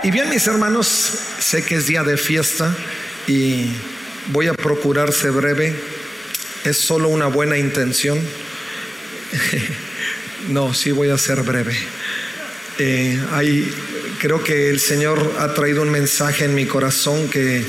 Y bien, mis hermanos, sé que es día de fiesta y voy a procurar ser breve. Es solo una buena intención. no, sí voy a ser breve. Eh, creo que el Señor ha traído un mensaje en mi corazón que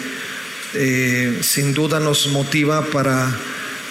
eh, sin duda nos motiva para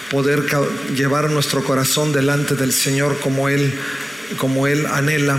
poder llevar nuestro corazón delante del Señor como Él, como Él anhela.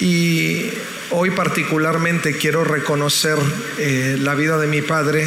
Y Hoy particularmente quiero reconocer eh, la vida de mi padre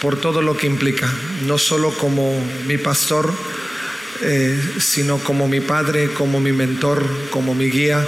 por todo lo que implica, no solo como mi pastor, eh, sino como mi padre, como mi mentor, como mi guía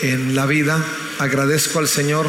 en la vida. Agradezco al Señor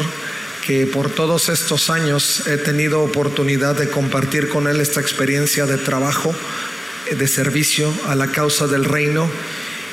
que por todos estos años he tenido oportunidad de compartir con Él esta experiencia de trabajo, de servicio a la causa del reino.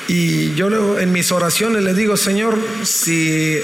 Y yo en mis oraciones le digo, Señor, si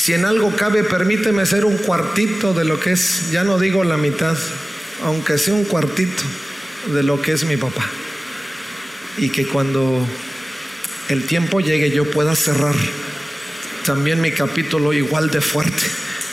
si en algo cabe, permíteme ser un cuartito de lo que es, ya no digo la mitad, aunque sea un cuartito de lo que es mi papá. Y que cuando el tiempo llegue yo pueda cerrar también mi capítulo igual de fuerte,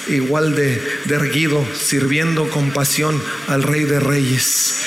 igual de, de erguido, sirviendo con pasión al Rey de Reyes.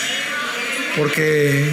Porque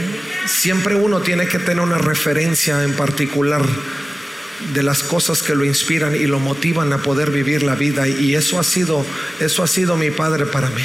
siempre uno tiene que tener una referencia en particular de las cosas que lo inspiran y lo motivan a poder vivir la vida. Y eso ha sido eso ha sido mi padre para mí.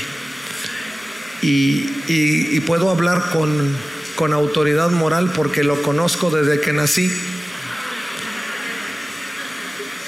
Y, puedo hablar con, con autoridad moral porque lo conozco desde que nací.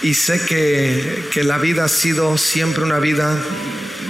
Y sé que, que la vida ha sido siempre una vida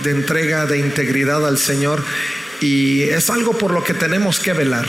de entrega, de integridad al Señor. Y es algo por lo que tenemos que velar.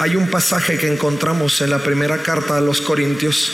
Hay un pasaje que encontramos en la primera carta a los Corintios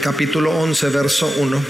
capítulo 11, verso 1.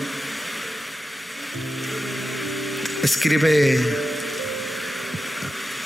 Escribe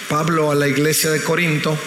Pablo a la iglesia de Corinto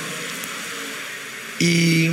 y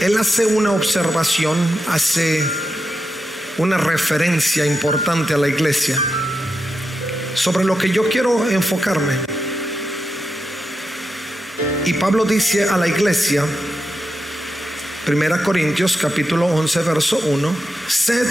él hace una observación, hace una referencia importante a la iglesia sobre lo que yo quiero enfocarme. Y Pablo dice a la iglesia, Primera Corintios capítulo 11 verso 1, sed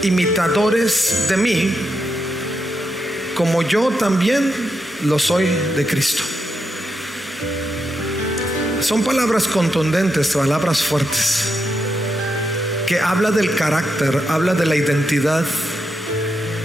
imitadores de mí como yo también lo soy de Cristo. Son palabras contundentes, palabras fuertes, que habla del carácter, habla de la identidad,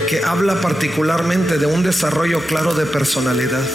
que habla particularmente de un desarrollo claro de personalidad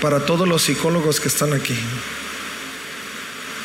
para todos los psicólogos que están aquí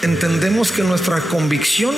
entendemos que nuestra convicción,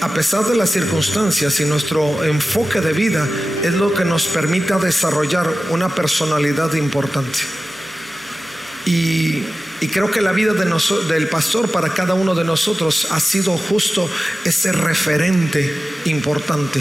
a pesar de las circunstancias y nuestro enfoque de vida, es lo que nos permite desarrollar una personalidad importante. Y, creo que la vida del pastor para cada uno de nosotros ha sido justo ese referente importante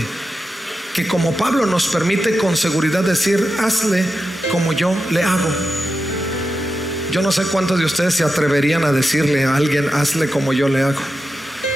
que como Pablo nos permite con seguridad decir, hazle como yo le hago. Yo no sé cuántos de ustedes se atreverían a decirle a alguien, hazle como yo le hago,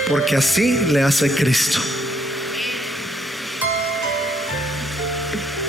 porque así le hace Cristo.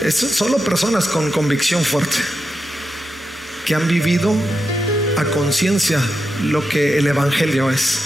Es solo personas con convicción fuerte, que han vivido a conciencia lo que el Evangelio es.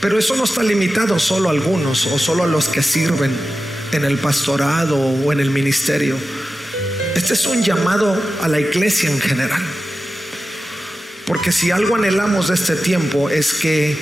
Pero eso no está limitado solo a algunos o solo a los que sirven en el pastorado o en el ministerio. Este es un llamado a la iglesia en general. Porque si algo anhelamos de este tiempo es que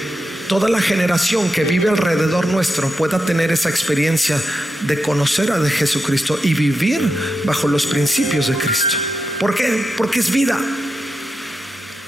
toda la generación que vive alrededor nuestro pueda tener esa experiencia de conocer a Jesucristo y vivir bajo los principios de Cristo. ¿Por qué? Porque es vida.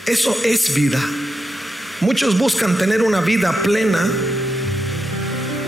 Eso es vida. Muchos buscan tener una vida plena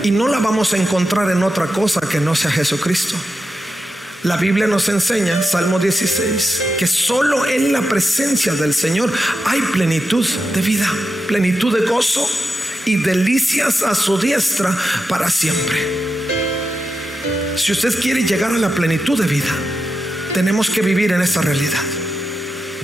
y no la vamos a encontrar en otra cosa que no sea Jesucristo. La Biblia nos enseña, Salmo 16, que solo en la presencia del Señor hay plenitud de vida, plenitud de gozo y delicias a su diestra para siempre. Si usted quiere llegar a la plenitud de vida, tenemos que vivir en esa realidad.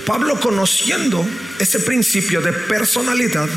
Pablo conociendo ese principio de personalidad,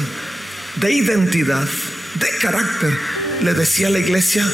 de identidad, de carácter, le decía a la iglesia,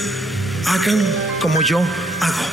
hagan como yo hago.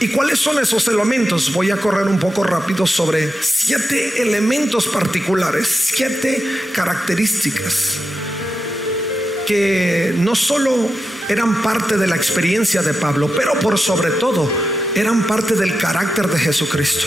¿Y cuáles son esos elementos? Voy a correr un poco rápido sobre siete elementos particulares, siete características que no solo eran parte de la experiencia de Pablo, pero por sobre todo eran parte del carácter de Jesucristo.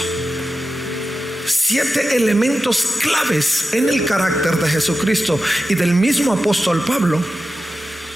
Siete elementos claves en el carácter de Jesucristo y del mismo apóstol Pablo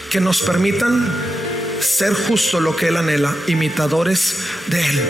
que nos permitan ser justo lo que él anhela, imitadores de él.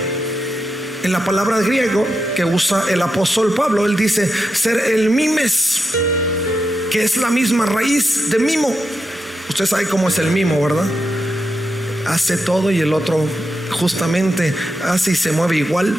En la palabra griego que usa el apóstol Pablo, él dice ser el mimes, que es la misma raíz de mimo. Usted sabe cómo es el mimo, ¿verdad? Hace todo y el otro justamente hace y se mueve igual.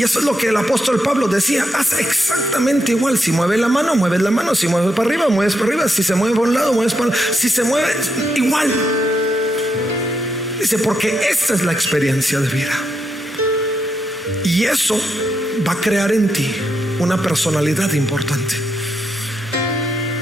Y eso es lo que el apóstol Pablo decía, haz exactamente igual. Si mueve la mano, mueves la mano. Si mueves para arriba, mueves para arriba. Si se mueve por un lado, mueves para Si se mueve igual. Dice, porque esta es la experiencia de vida. Y eso va a crear en ti una personalidad importante.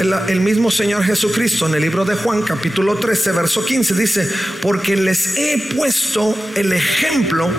El, el, mismo Señor Jesucristo en el libro de Juan capítulo 13 verso 15 dice, porque les he puesto el ejemplo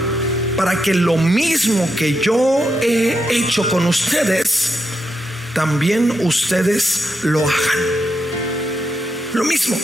para que lo mismo que yo he hecho con ustedes, también ustedes lo hagan. Lo mismo,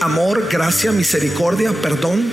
amor, gracia, misericordia, perdón,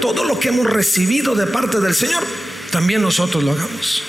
todo lo que hemos recibido de parte del Señor, también nosotros lo hagamos.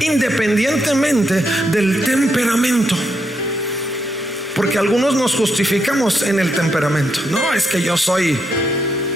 Independientemente del temperamento. Porque algunos nos justificamos en el temperamento. No, es que yo soy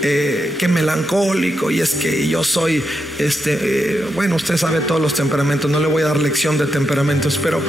eh, que melancólico y es que yo soy, este, eh, bueno, usted sabe todos los temperamentos, no le voy a dar lección de temperamentos, pero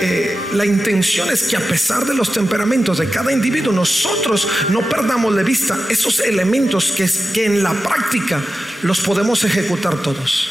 eh, la intención es que a pesar de los temperamentos de cada individuo, nosotros no perdamos de vista esos elementos que, en la práctica los podemos ejecutar todos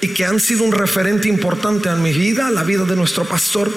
y que han sido un referente importante en mi vida, a la vida de nuestro pastor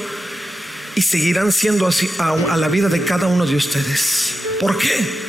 y seguirán siendo así a la vida de cada uno de ustedes. ¿Por qué?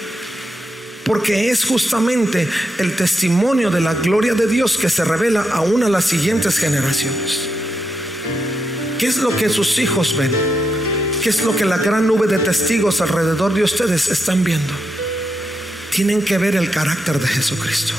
Porque es justamente el testimonio de la gloria de Dios que se revela aún a las siguientes generaciones. ¿Qué es lo que sus hijos ven? ¿Qué es lo que la gran nube de testigos alrededor de ustedes están viendo? Tienen que ver el carácter de Jesucristo.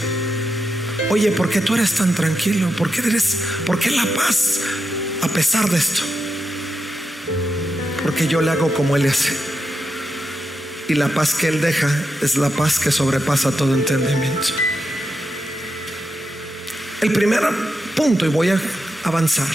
Oye, ¿por qué tú eres tan tranquilo? ¿Por qué eres, por qué la paz a pesar de esto? Porque yo le hago como Él hace. Y la paz que Él deja es la paz que sobrepasa todo entendimiento. El primer punto, y voy a avanzar,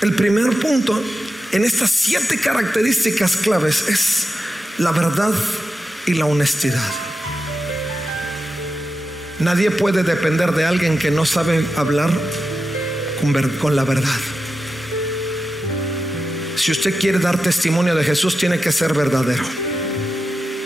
el primer punto en estas siete características claves es la verdad y la honestidad. Nadie puede depender de alguien que no sabe hablar con, la verdad. Si usted quiere dar testimonio de Jesús, tiene que ser verdadero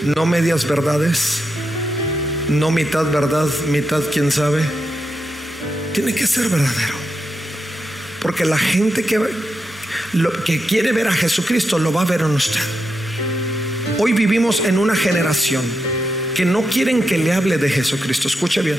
no medias verdades, no mitad verdad, mitad quién sabe. Tiene que ser verdadero. Porque la gente que, lo, que quiere ver a Jesucristo lo va a ver en usted. Hoy vivimos en una generación que no quieren que le hable de Jesucristo. Escuche bien.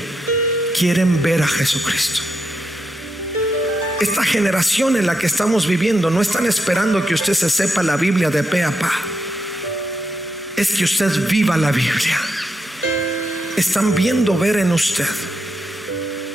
Quieren ver a Jesucristo. Esta generación en la que estamos viviendo no están esperando que usted se sepa la Biblia de pe a pa es que usted viva la Biblia. Están viendo ver en usted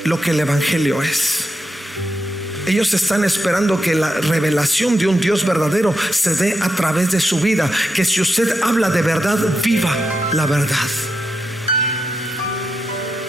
lo que el Evangelio es. Ellos están esperando que la revelación de un Dios verdadero se dé a través de su vida. Que si usted habla de verdad, viva la verdad.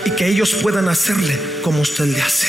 Y que ellos puedan hacerle como usted le hace.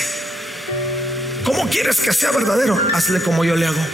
¿Cómo quieres que sea verdadero? Hazle como yo le hago.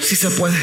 Si se puede.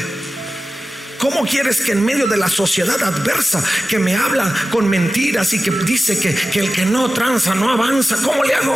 ¿Cómo quieres que en medio de la sociedad adversa que me habla con mentiras y que dice que, el que no tranza no avanza, ¿cómo le hago?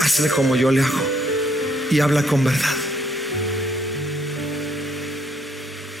Hazle como yo le hago y habla con verdad.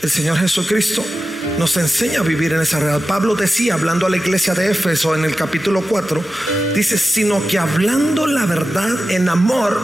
El Señor Jesucristo nos enseña a vivir en esa realidad. Pablo decía, hablando a la iglesia de Éfeso en el capítulo 4, dice, sino que hablando la verdad en amor,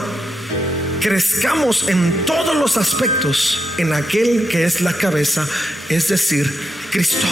crezcamos en todos los aspectos en aquel que es la cabeza, es decir, Cristo.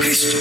Cristo.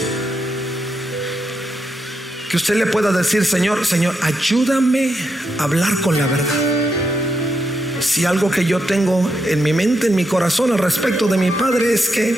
Que usted le pueda decir, Señor, Señor, ayúdame a hablar con la verdad. Si algo que yo tengo en mi mente, en mi corazón al respecto de mi padre es que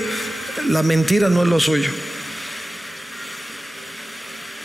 la mentira no es lo suyo.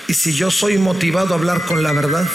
Y si yo soy motivado a hablar con la verdad,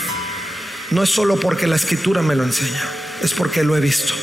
no es solo porque la escritura me lo enseña, es porque lo he visto.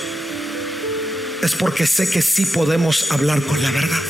Es porque sé que sí podemos hablar con la verdad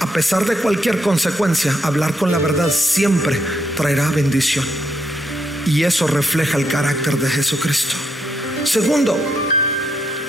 a pesar de cualquier consecuencia, hablar con la verdad siempre traerá bendición. Y eso refleja el carácter de Jesucristo. Segundo,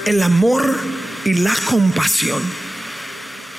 el amor y la compasión.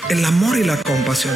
El amor y la compasión.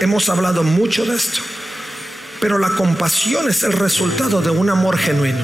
Hemos hablado mucho de esto. Pero la compasión es el resultado de un amor genuino.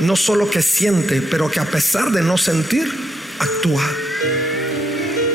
No solo que siente, pero que a pesar de no sentir, actúa.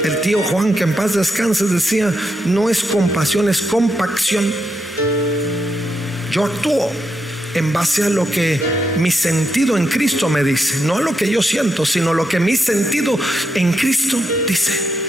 El tío Juan, que en paz descanse, decía, no es compasión, es compacción. Yo actúo en base a lo que mi sentido en Cristo me dice, no a lo que yo siento, sino lo que mi sentido en Cristo dice.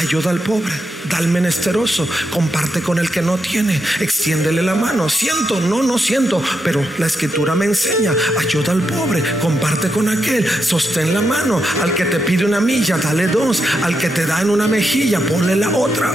Ayuda al pobre, da al menesteroso, comparte con el que no tiene, extiéndele la mano. Siento, no, no siento, pero la escritura me enseña, ayuda al pobre, comparte con aquel, sostén la mano. Al que te pide una milla, dale dos. Al que te da en una mejilla, ponle la otra.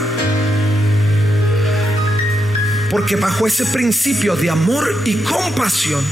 Porque bajo ese principio de amor y compasión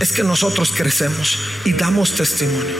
es que nosotros crecemos y damos testimonio.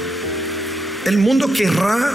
El mundo querrá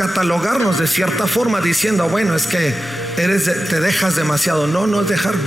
catalogarnos de cierta forma diciendo, bueno, es que eres te dejas demasiado. No, no es dejarme.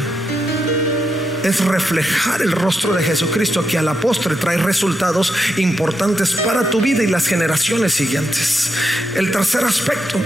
Es reflejar el rostro de Jesucristo que a la postre trae resultados importantes para tu vida y las generaciones siguientes. El tercer aspecto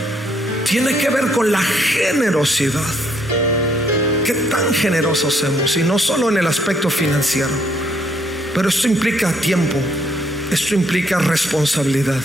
tiene que ver con la generosidad. ¿Qué tan generosos somos? Y no solo en el aspecto financiero, pero esto implica tiempo, esto implica responsabilidad.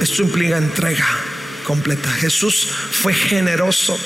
Esto implica entrega completa. Jesús fue generoso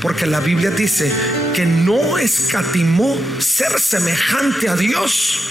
porque la Biblia dice que no escatimó ser semejante a Dios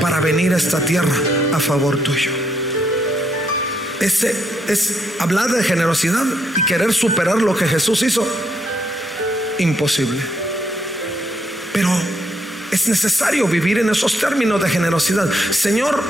para venir a esta tierra a favor tuyo. Ese es hablar de generosidad y querer superar lo que Jesús hizo. Imposible. Pero es necesario vivir en esos términos de generosidad. Señor,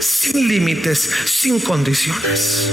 sin límites, sin condiciones.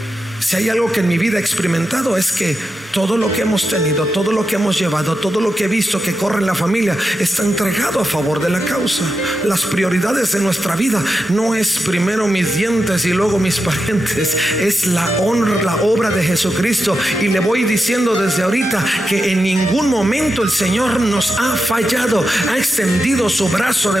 Si hay algo que en mi vida he experimentado es que todo lo que hemos tenido, todo lo que hemos llevado, todo lo que he visto que corre en la familia está entregado a favor de la causa. Las prioridades de nuestra vida no es primero mis dientes y luego mis parientes, es la honra, la obra de Jesucristo. Y le voy diciendo desde ahorita que en ningún momento el Señor nos ha fallado, ha extendido su brazo de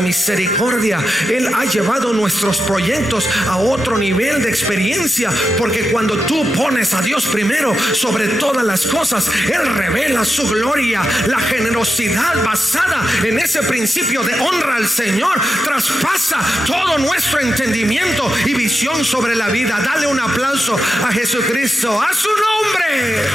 misericordia. Él ha llevado nuestros proyectos a otro nivel de experiencia, porque cuando tú pones a Dios primero sobre todas las cosas, Él revela su gloria, la generosidad basada en ese principio de honra al Señor, traspasa todo nuestro entendimiento y visión sobre la vida. Dale un aplauso a Jesucristo, a su nombre.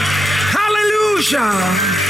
Aleluya.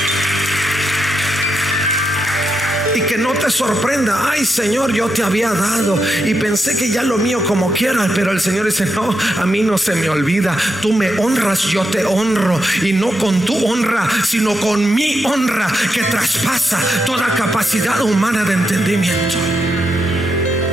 Y que no te sorprenda, ay Señor, yo te había dado y pensé que ya lo mío como quieras, pero el Señor dice, no, a mí no se me olvida, tú me honras, yo te honro. Y no con tu honra, sino con mi honra que traspasa toda capacidad humana de entendimiento.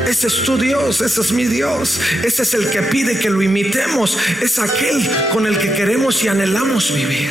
Ese es tu Dios, ese es mi Dios, ese es el que pide que lo imitemos, es aquel con el que queremos y anhelamos vivir.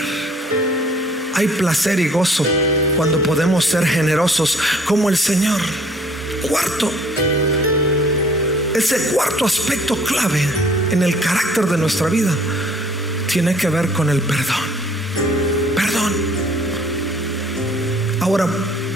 Hay placer y gozo cuando podemos ser generosos como el Señor. Cuarto, ese cuarto aspecto clave en el carácter de nuestra vida tiene que ver con el perdón. Perdón. Ahora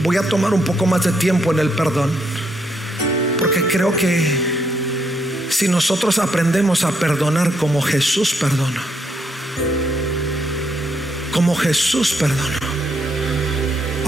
voy a tomar un poco más de tiempo en el perdón, porque creo que si nosotros aprendemos a perdonar como Jesús perdonó, como Jesús perdonó,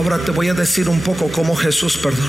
Ahora te voy a decir un poco cómo Jesús perdonó.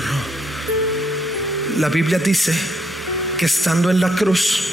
La Biblia dice que estando en la cruz,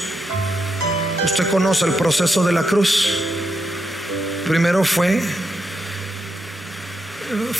usted conoce el proceso de la cruz. Primero fue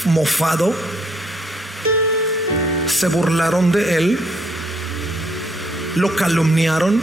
mofado, se burlaron de él, lo calumniaron,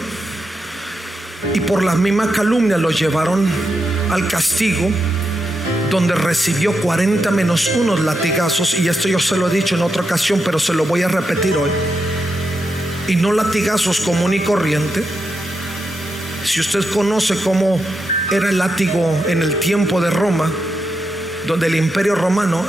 y por la misma calumnia lo llevaron al castigo donde recibió 40 menos unos latigazos y esto yo se lo he dicho en otra ocasión pero se lo voy a repetir hoy y no latigazos común y corriente. Si usted conoce cómo era el látigo en el tiempo de Roma donde el imperio romano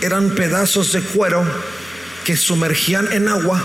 eran pedazos de cuero que sumergían en agua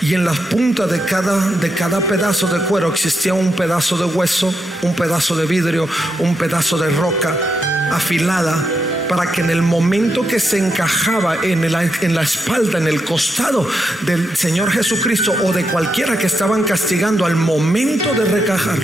y en las puntas de cada, de cada pedazo de cuero existía un pedazo de hueso, un pedazo de vidrio, un pedazo de roca afilada para que en el momento que se encajaba en, en, la espalda, en el costado del Señor Jesucristo o de cualquiera que estaban castigando, al momento de recajar,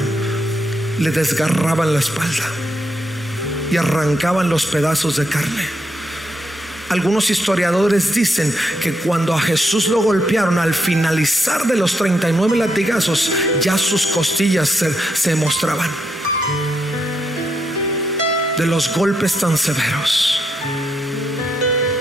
le desgarraban la espalda y arrancaban los pedazos de carne. Algunos historiadores dicen que cuando a Jesús lo golpearon al finalizar de los 39 latigazos, ya sus costillas se, mostraban de los golpes tan severos.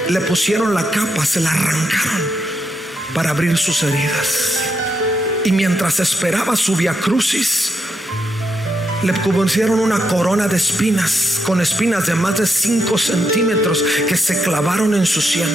Le pusieron la capa, se la arrancaron para abrir sus heridas. Y mientras esperaba su via crucis, le pusieron una corona de espinas, con espinas de más de 5 centímetros que se clavaron en su sien.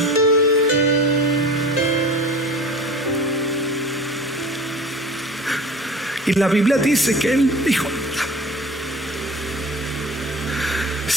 Y la Biblia dice que él dijo,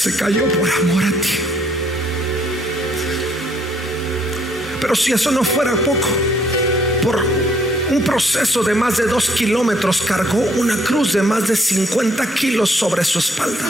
se cayó por amor a ti. Pero si eso no fuera poco, por un proceso de más de dos kilómetros cargó una cruz de más de 50 kilos sobre su espalda.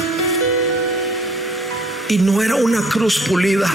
Y no era una cruz pulida.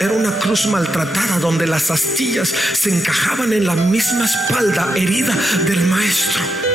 Era una cruz maltratada donde las astillas se encajaban en la misma espalda herida del maestro.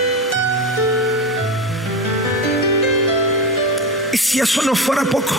Y si eso no fuera poco,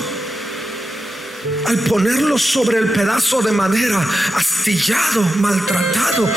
al ponerlo sobre el pedazo de madera, astillado, maltratado,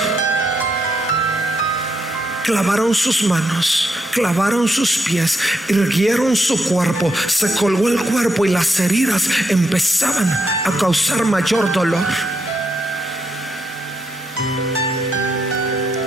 clavaron sus manos, clavaron sus pies, erguieron su cuerpo, se colgó el cuerpo y las heridas empezaban a causar mayor dolor.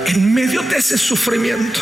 En medio de ese sufrimiento,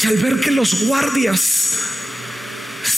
y al ver que los guardias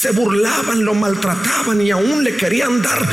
se burlaban, lo maltrataban y aún le querían dar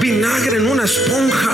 vinagre en una esponja.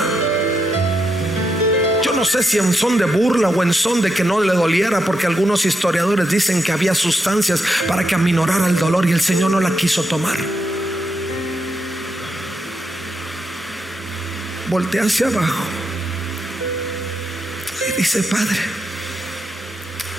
Yo no sé si en son de burla o en son de que no le doliera, porque algunos historiadores dicen que había sustancias para que aminorara el dolor y el Señor no la quiso tomar. Voltea hacia abajo y dice, Padre,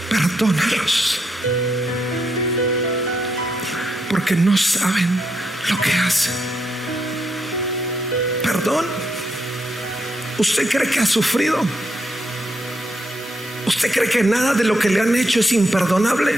perdónalos porque no saben lo que hacen. Perdón. ¿Usted cree que ha sufrido? ¿Usted cree que nada de lo que le han hecho es imperdonable?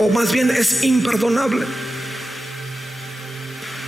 O más bien es imperdonable.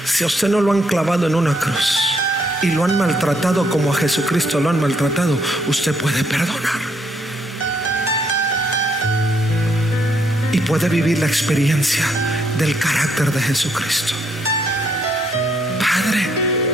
Si a usted no lo han clavado en una cruz y lo han maltratado como a Jesucristo lo han maltratado, usted puede perdonar. Y puede vivir la experiencia del carácter de Jesucristo. Padre,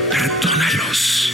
perdónalos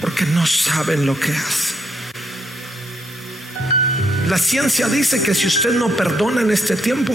porque no saben lo que hacen. La ciencia dice que si usted no perdona en este tiempo,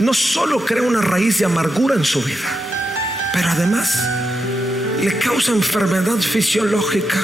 no solo crea una raíz de amargura en su vida, pero además le causa enfermedad fisiológica.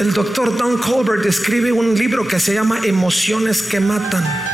El doctor Don Colbert escribe un libro que se llama Emociones que Matan.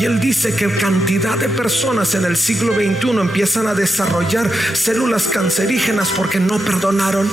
Y él dice que cantidad de personas en el siglo XXI empiezan a desarrollar células cancerígenas porque no perdonaron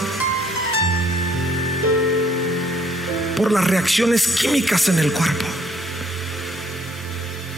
por las reacciones químicas en el cuerpo.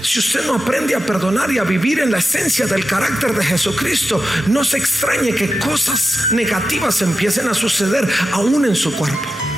Si usted no aprende a perdonar y a vivir en la esencia del carácter de Jesucristo, no se extrañe que cosas negativas empiecen a suceder aún en su cuerpo.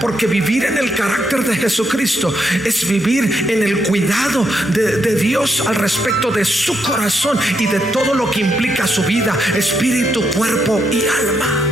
Porque vivir en el carácter de Jesucristo es vivir en el cuidado de, Dios al respecto de su corazón y de todo lo que implica su vida, espíritu, cuerpo y alma.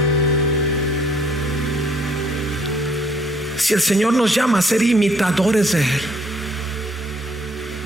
Si el Señor nos llama a ser imitadores de Él,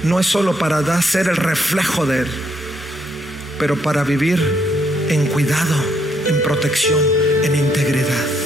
no es solo para ser el reflejo de Él, pero para vivir en cuidado, en protección, en integridad.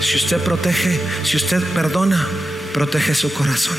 Si usted protege, si usted perdona, protege su corazón.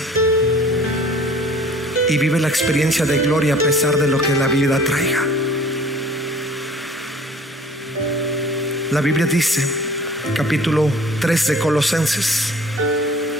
Y vive la experiencia de gloria a pesar de lo que la vida traiga. La Biblia dice, capítulo 3 de Colosenses,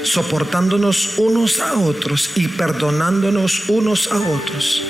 soportándonos unos a otros y perdonándonos unos a otros.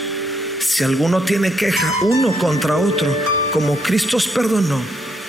Si alguno tiene queja uno contra otro, como Cristo os perdonó,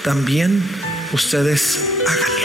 también ustedes háganlo.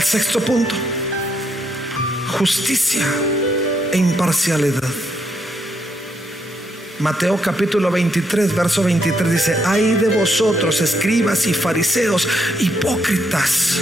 El sexto punto, justicia e imparcialidad. Mateo capítulo 23, verso 23 dice, ay de vosotros, escribas y fariseos, hipócritas,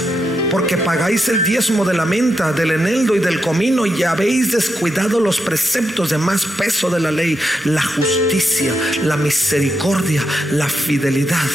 porque pagáis el diezmo de la menta, del eneldo y del comino y habéis descuidado los preceptos de más peso de la ley, la justicia, la misericordia, la fidelidad.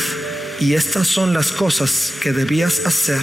Y estas son las cosas que debías hacer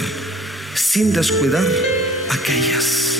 sin descuidar aquellas.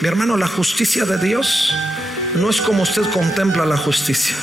Mi hermano, la justicia de Dios no es como usted contempla la justicia.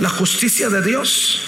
La justicia de Dios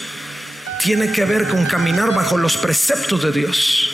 tiene que ver con caminar bajo los preceptos de Dios.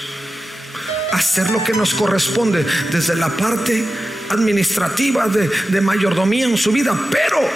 Hacer lo que nos corresponde desde la parte administrativa de, de mayordomía en su vida, pero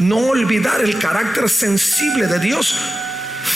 no olvidar el carácter sensible de Dios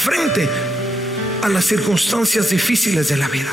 frente a las circunstancias difíciles de la vida.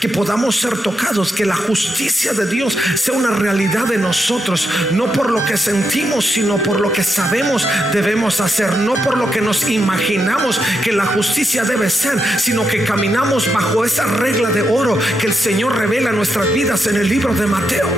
Que podamos ser tocados, que la justicia de Dios sea una realidad de nosotros, no por lo que sentimos, sino por lo que sabemos debemos hacer, no por lo que nos imaginamos que la justicia debe ser, sino que caminamos bajo esa regla de oro que el Señor revela en nuestras vidas en el libro de Mateo.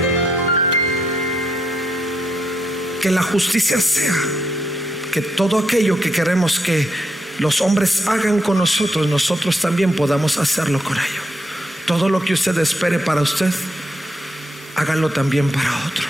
Que la justicia sea que todo aquello que queremos que los hombres hagan con nosotros, nosotros también podamos hacerlo con ellos. Todo lo que usted espere para usted, hágalo también para otro.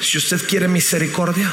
Si usted quiere misericordia,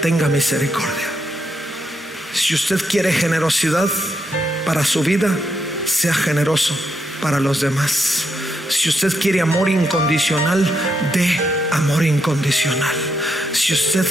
tenga misericordia. Si usted quiere generosidad para su vida, sea generoso para los demás. Si usted quiere amor incondicional, dé amor incondicional. Si usted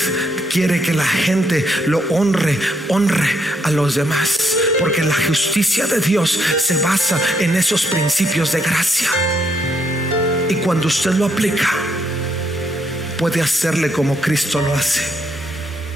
quiere que la gente lo honre, honre a los demás. Porque la justicia de Dios se basa en esos principios de gracia. Y cuando usted lo aplica, puede hacerle como Cristo lo hace.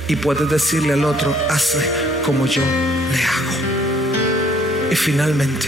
Y puede decirle al otro, hazle como yo le hago. Y finalmente,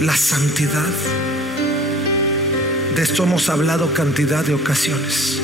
la santidad. De esto hemos hablado cantidad de ocasiones,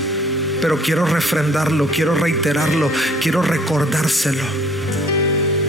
pero quiero refrendarlo, quiero reiterarlo, quiero recordárselo.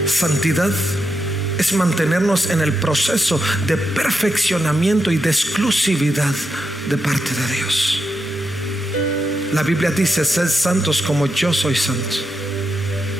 Santidad es mantenernos en el proceso de perfeccionamiento y de exclusividad de parte de Dios. La Biblia dice, sed santos como yo soy santo.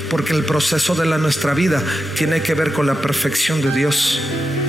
Porque el proceso de la nuestra vida tiene que ver con la perfección de Dios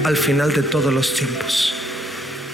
al final de todos los tiempos.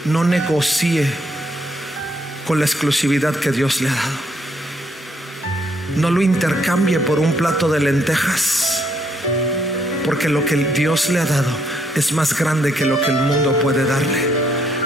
No negocie con la exclusividad que Dios le ha dado. No lo intercambie por un plato de lentejas porque lo que Dios le ha dado es más grande que lo que el mundo puede darle.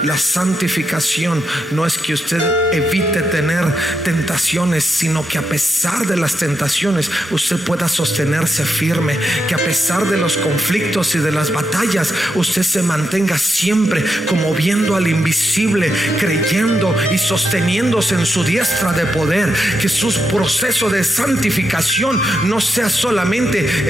La santificación no es que usted evite tener tentaciones, sino que a pesar de las tentaciones usted pueda sostenerse firme, que a pesar de los conflictos y de las batallas usted se mantenga siempre como viendo al invisible, creyendo y sosteniéndose en su diestra de poder, que su proceso de santificación no sea solamente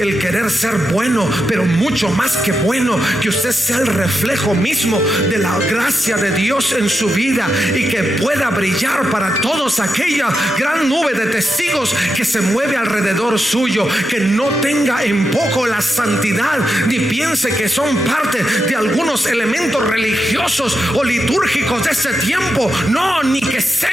el querer ser bueno, pero mucho más que bueno, que usted sea el reflejo mismo de la gracia de Dios en su vida y que pueda brillar para todos aquella gran nube de testigos que se mueve alrededor suyo, que no tenga en poco la santidad ni piense que son parte de algunos elementos religiosos o litúrgicos de ese tiempo, no, ni que sea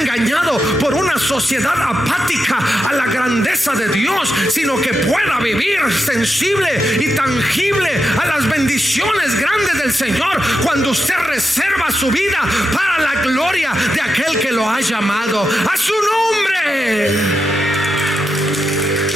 engañado por una sociedad apática a la grandeza de Dios, sino que pueda vivir sensible y tangible a las bendiciones grandes del Señor. Cuando usted reserva su vida para la gloria de aquel que lo ha llamado a su nombre.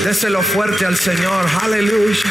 Déselo fuerte al Señor, aleluya.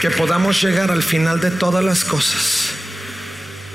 Que podamos llegar al final de todas las cosas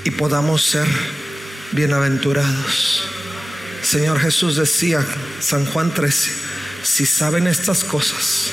y podamos ser bienaventurados. Señor Jesús decía, San Juan 13, si saben estas cosas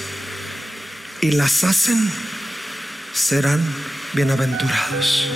y las hacen, serán bienaventurados.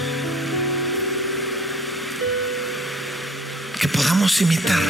Que podamos imitar,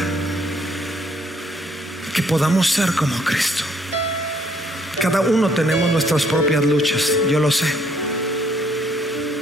que podamos ser como Cristo. Cada uno tenemos nuestras propias luchas, yo lo sé.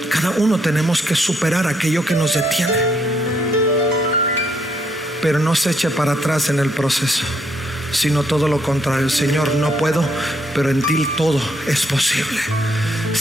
Cada uno tenemos que superar aquello que nos detiene. Pero no se eche para atrás en el proceso, sino todo lo contrario. Señor, no puedo, pero en ti todo es posible.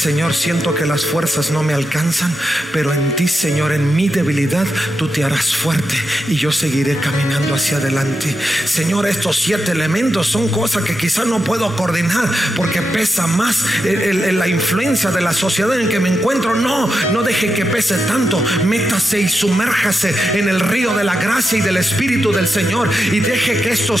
Señor, siento que las fuerzas no me alcanzan, pero en ti, Señor, en mi debilidad, tú te harás fuerte y yo seguiré caminando hacia adelante. Señor, estos siete elementos son cosas que quizás no puedo coordinar porque pesa más la influencia de la sociedad en que me encuentro. No, no deje que pese tanto. Métase y sumérjase en el río de la gracia y del Espíritu del Señor y deje que estos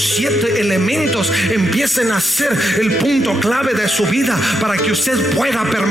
siete elementos empiecen a ser el punto clave de su vida para que usted pueda permanecer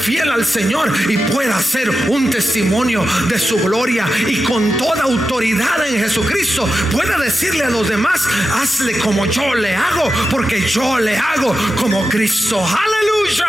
fiel al Señor y pueda ser un testimonio de su gloria y con toda autoridad en Jesucristo pueda decirle a los demás, hazle como yo le hago, porque yo le hago como Cristo. Aleluya.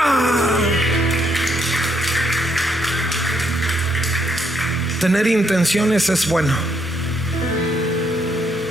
Tener intenciones es bueno,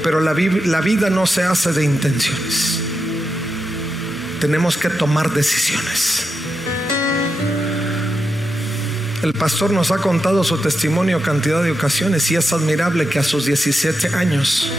pero la, la vida no se hace de intenciones. Tenemos que tomar decisiones. El pastor nos ha contado su testimonio cantidad de ocasiones y es admirable que a sus 17 años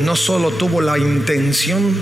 no solo tuvo la intención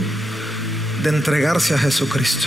de entregarse a Jesucristo,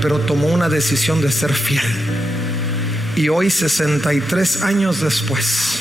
pero tomó una decisión de ser fiel. Y hoy, 63 años después,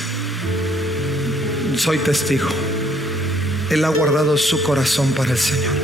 soy testigo. Él ha guardado su corazón para el Señor.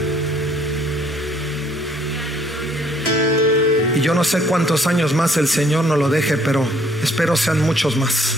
Yo no sé cuántos años más el Señor no lo deje, pero espero sean muchos más.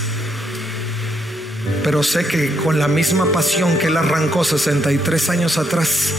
Pero sé que con la misma pasión que Él arrancó 63 años atrás,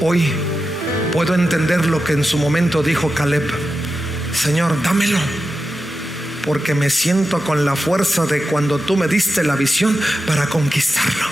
hoy puedo entender lo que en su momento dijo Caleb. Señor, dámelo, porque me siento con la fuerza de cuando tú me diste la visión para conquistarlo,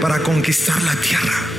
para conquistar la tierra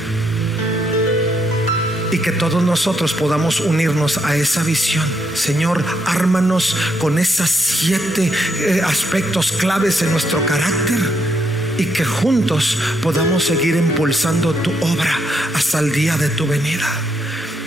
y que todos nosotros podamos unirnos a esa visión. Señor, ármanos con esos siete eh, aspectos claves en nuestro carácter y que juntos podamos seguir impulsando tu obra hasta el día de tu venida.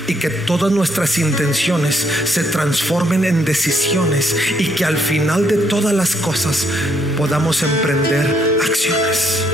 Y que todas nuestras intenciones se transformen en decisiones y que al final de todas las cosas podamos emprender acciones.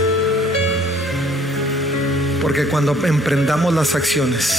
Porque cuando emprendamos las acciones,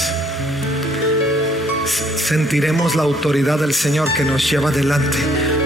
sentiremos la autoridad del Señor que nos lleva adelante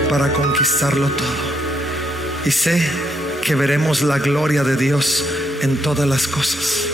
para conquistarlo todo. Y sé que veremos la gloria de Dios en todas las cosas.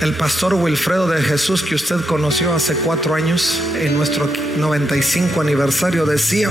El pastor Wilfredo de Jesús que usted conoció hace cuatro años en nuestro 95 aniversario decía,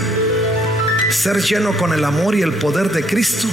ser lleno con el amor y el poder de Cristo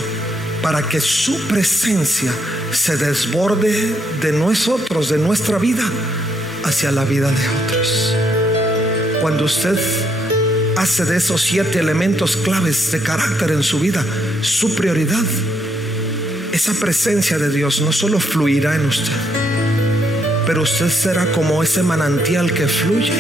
para que su presencia se desborde de nosotros, de nuestra vida, hacia la vida de otros. Cuando usted hace de esos siete elementos claves de carácter en su vida su prioridad, esa presencia de Dios no solo fluirá en usted, pero usted será como ese manantial que fluye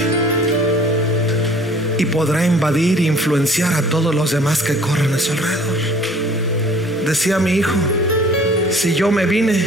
y podrá invadir e influenciar a todos los demás que corren a su alrededor. Decía mi hijo, si yo me vine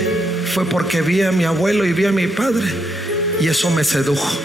fue porque vi a mi abuelo y vi a mi padre y eso me sedujo.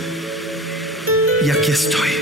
Y aquí estoy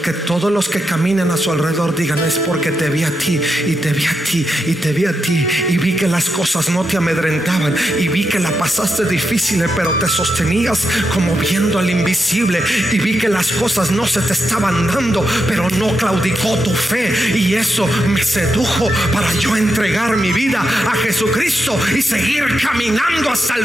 que todos los que caminan a su alrededor digan es porque te vi a ti y te vi a ti y te vi a ti y vi que las cosas no te amedrentaban y vi que la pasaste difícil pero te sostenías como viendo al invisible y vi que las cosas no se te estaban dando pero no claudicó tu fe y eso me sedujo para yo entregar mi vida a Jesucristo y seguir caminando hasta el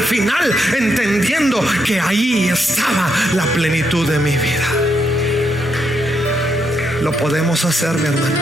final entendiendo que ahí estaba la plenitud de mi vida. Lo podemos hacer, mi hermano.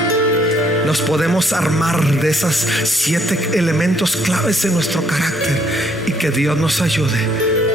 Nos podemos armar de esos siete elementos claves en nuestro carácter y que Dios nos ayude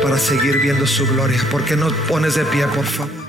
para seguir viendo su gloria. ¿Por qué no pones de pie, por favor?